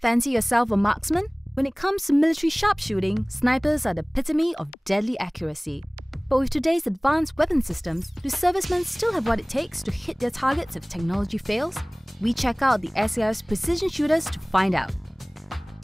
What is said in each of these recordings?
Fancy yourself a marksman? When it comes to military sharpshooting, snipers are the epitome of deadly accuracy. But with today's advanced weapon systems, do servicemen still have what it takes to hit their targets if technology fails? We check out the SAF's precision shooters to find out.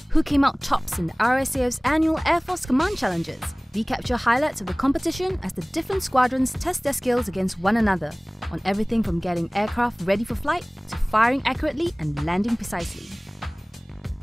Who came out tops in the RSAF's annual Air Force Command Challenges? We capture highlights of the competition as the different squadrons test their skills against one another on everything from getting aircraft ready for flight to firing accurately and landing precisely.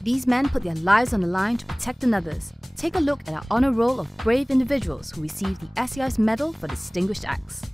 These men put their lives on the line to protect another's. Take a look at our honor roll of brave individuals who received the SAF's Medal for Distinguished Acts.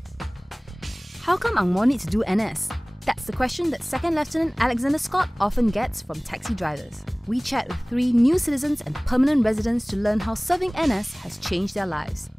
How come Ang Mo need to do NS? That's the question that Second Lieutenant Alexander Scott often gets from taxi drivers. We chat with three new citizens and permanent residents to learn how serving NS has changed their lives.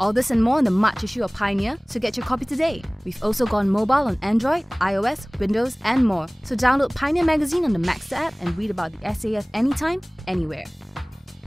All this and more in the March issue of Pioneer, so get your copy today. We've also gone mobile on Android, iOS, Windows, and more. So download Pioneer Magazine on the Magzter app and read about the SAF anytime, anywhere.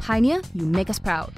Pioneer, you make us proud.